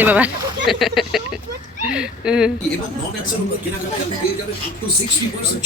এ বাবা। এবং নন অ্যাপসের উপর কেনাকাটা পেয়ে যাবেন up to sixty percent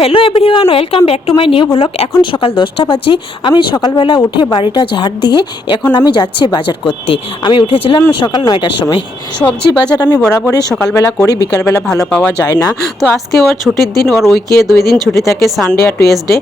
hello everyone welcome back to my new blog এখন সকাল দশটা বাজে। আমি সকালবেলা উঠে বাড়িটা ঝাড় দিয়ে এখন আমি যাচ্ছি বাজার করতে। আমি উঠেছিলাম সকাল নয়টার সময়। সবজি বাজার আমি বরাবরই সকালবেলা করি, বিকালবেলা ভালো পাওয়া যায় না। তো আজকে ওর ছুটির দিন, ওর উইকে দুই দিন ছুটি থাকে সানডে আর টুয়েসডে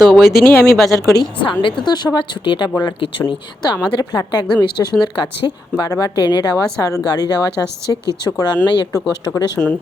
তো ওই দিনই আমি বাজার করি। সানডেতে তো সবার ছুটি, এটা বলার কিছু নেই। তো আমাদের ফ্ল্যাটটা একদম স্টেশনের কাছে। বারবার ট্রেনের আওয়াজ আর গাড়ির আওয়াজ আসছে কিচ্ছু করার নাই, একটু কষ্ট করে শুনুন।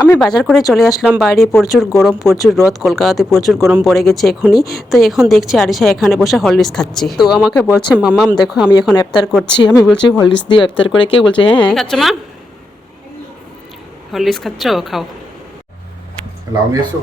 আমি বাজার করে চলে আসলাম বাইরে। প্রচুর গরম প্রচুর রোদ কলকাতাতে প্রচুর গরম পড়ে গেছে এখনই। তো এখন দেখছি আরিশা এখানে বসে হরলিক্স খাচ্ছি। তো আমাকে বলছে মামাম দেখো আমি এখন ইফতার করছি। আমি বলছি হরলিক্স দিয়ে ইফতার করে কে? বলছে হ্যাঁ খাচ্ছ মা? হরলিক্স খাচ্ছ? খাও। লাউ নিয়ে এসো।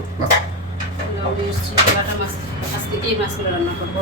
রান্না করব।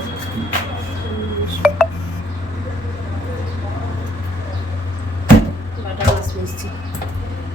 বাটা মাছ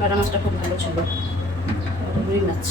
বাটা মাছটা খুব ভালো ছিল। রুই মাছ।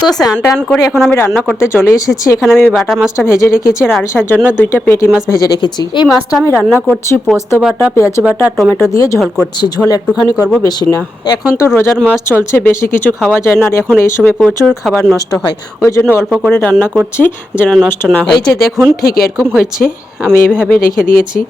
তো স্নান টান করে এখন আমি রান্না করতে চলে এসেছি। এখানে আমি বাটা মাছটা ভেজে রেখেছি আর আরিসার জন্য দুইটা পেটি মাছ ভেজে রেখেছি। এই মাছটা আমি রান্না করছি পোস্ত বাটা, পেঁয়াজ বাটা, আর টমেটো দিয়ে ঝোল করছি। ঝোল একটুখানি করব বেশি না। এখন তো রোজার মাছ চলছে, বেশি কিছু খাওয়া যায় না আর এখন এই সময় প্রচুর খাবার নষ্ট হয়। ওই জন্য অল্প করে রান্না করছি যেন নষ্ট না হয়। এই যে দেখুন, ঠিক এরকম হয়েছে। আমি এইভাবে রেখে দিয়েছি।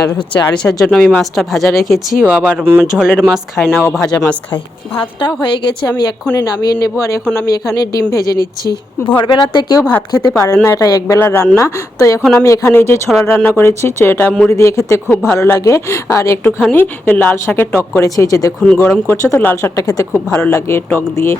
আর হচ্ছে আরিসার জন্য আমি মাছটা ভাজা রেখেছি। ও আবার ঝোলের মাছ খায় না, ও ভাজা মাছ খায়। ভাতটাও হয়ে গেছে, আমি এক্ষুনি নামিয়ে নেব। আর এখন আমি এখানে ডিম ভেজে নিচ্ছি। ভোরবেলাতে কেউ ভাত খেতে পারে না, এটা একবেলার রান্না। তো এখন আমি এখানে যে ছোলা রান্না করেছি এটা মুড়ি দিয়ে খেতে খুব ভালো লাগে। আর একটুখানি লাল শাকের টক করেছি যে দেখুন গরম করছে তো, লাল শাকটা খেতে খুব ভালো লাগে টক দিয়ে।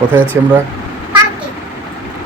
কোথায় আছি আমরা?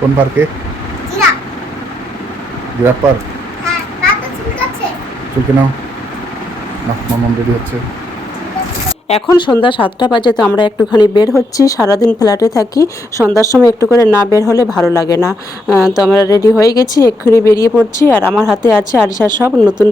কোন পার্কে? জিরাফ। পার্ক? হ্যাঁ চুলকে নাও। না রেডি হচ্ছে। এখন সন্ধ্যা সাতটা বাজে তো আমরা একটুখানি বের হচ্ছি। সারাদিন ফ্ল্যাটে থাকি। সন্ধ্যার সময় একটু করে না বের হলে ভালো লাগে না। তো আমরা রেডি হয়ে গেছি এক্ষুনি বেরিয়ে পড়ছি। আর আমার হাতে আছে আরিসার সব নতুন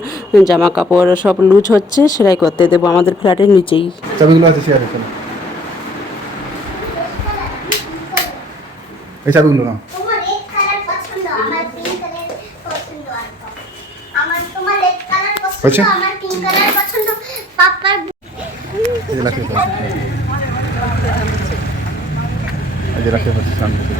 জামা কাপড় সব লুজ হচ্ছে সেলাই করতে দেবো আমাদের ফ্ল্যাটের নিচেই।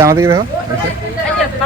আমাদেরকে দেখো।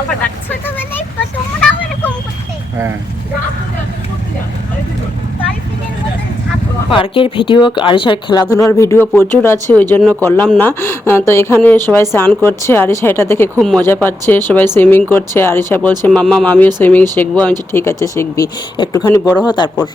এই। ছোটবেলায় তোমরা হ্যাঁ। পার্কের ভিডিও আরিশার খেলাধুলার ভিডিও প্রচুর আছে ওই জন্য করলাম না। তো এখানে সবাই স্নান করছে আরিশা এটা দেখে খুব মজা পাচ্ছে সবাই সুইমিং করছে। আরিসা বলছে মাম্মা আমিও সুইমিং শিখব। আমি ঠিক আছে শিখবি। একটুখানি বড় হ তারপর।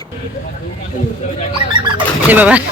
এ বাবা।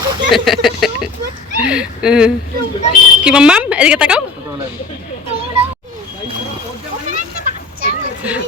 কি মাম্মাম এদিকে তাকাও।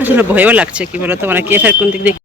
আসলে ভয়ও লাগছে কি বলতো মানে কে ফের কোন দিক দিয়ে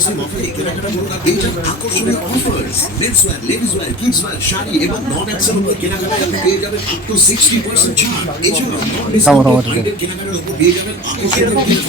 মেগা অফারে কেনাকাটা করুন পেয়ে আকর্ষণীয় offers men's wear ladies wear kids wear sari এবং নন অ্যাপসের কেনাকাটায় আপনি পেয়ে যাবেন আপ টু সিক্সটি পার্সেন্ট ছাড়। এছাড়াও নন থামো, থামো, ডিসকাউন্টেড ঠিক আছে। আইটেম কেনাকাটার উপর পেয়ে যাবেন আকর্ষণীয় গিফট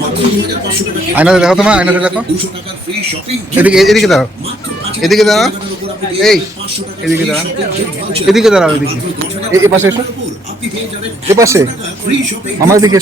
মাত্র দুই হাজার পাঁচশো টাকা আয়নাতে দেখো তোমার, আয়নাতে দেখো। দুশো টাকার ফ্রি শপিং এদিকে এদিকে দাঁড়াও। এদিকে দাঁড়াও। এই এদিকে দাঁড়াও। এদিকে দাঁড়াও এদিকে। এই- পাশে এসো। এ পাশে। আমার দিকে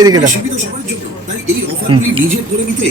এদিকে দেখো। এই অফারগুলি নিজের করে নিতে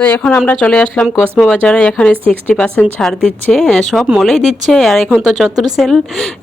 তো এখন আমরা চলে আসলাম কসমো বাজারে এখানে সিক্সটি পার্সেন্ট ছাড় দিচ্ছে। সব মলেই দিচ্ছে আর এখন তো চতুর সেল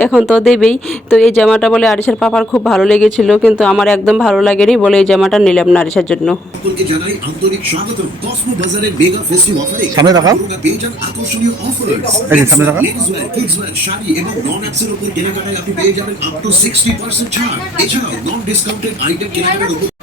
এখন তো দেবেই। তো এই জামাটা বলে আরিসের পাপার খুব ভালো লেগেছিল কিন্তু আমার একদম ভালো লাগেনি বলে এই জামাটা নিলাম না আরিসের জন্য। সকলকে জানাই আন্তরিক স্বাগতম। কসমো বাজারের মেগা ফেস্টিভ অফারে সামনে রাখো। আপনারা পেয়ে যান আকর্ষণীয় অফার্স সামনে রাখো। Ladies wear kids wear sari এবং নন অ্যাপসের উপর কেনাকাটায় আপনি পেয়ে যাবেন আপ টু সিক্সটি পার্সেন্ট ছাড়। এছাড়াও নন ডিসকাউন্টেড আইটেম কেনাকাটার উপর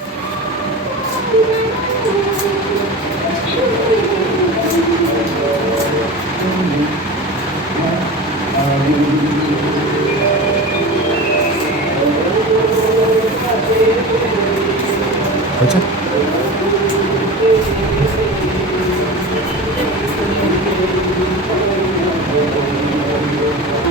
হয়েছে তো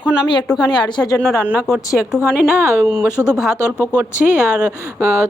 এখন আমি একটুখানি আরিসার জন্য রান্না করছি, একটুখানি না শুধু ভাত অল্প করছি আর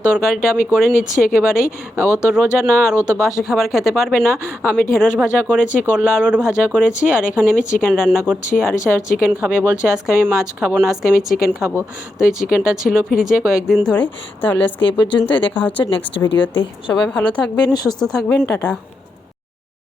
তরকারিটা আমি করে নিচ্ছি একেবারেই। ও তো রোজা না, আর ও তো বাসি খাবার খেতে পারবে না। আমি ঢেঁড়স ভাজা করেছি, করলা আলুর ভাজা করেছি, আর এখানে আমি চিকেন রান্না করছি। আরিসা চিকেন খাবে, বলছে আজকে আমি মাছ খাব না, আজকে আমি চিকেন খাব। তো এই চিকেনটা ছিল ফ্রিজে কয়েকদিন ধরে। তাহলে আজকে এই পর্যন্তই, দেখা হচ্ছে নেক্সট ভিডিওতে। সবাই ভালো থাকবেন, সুস্থ থাকবেন, টাটা।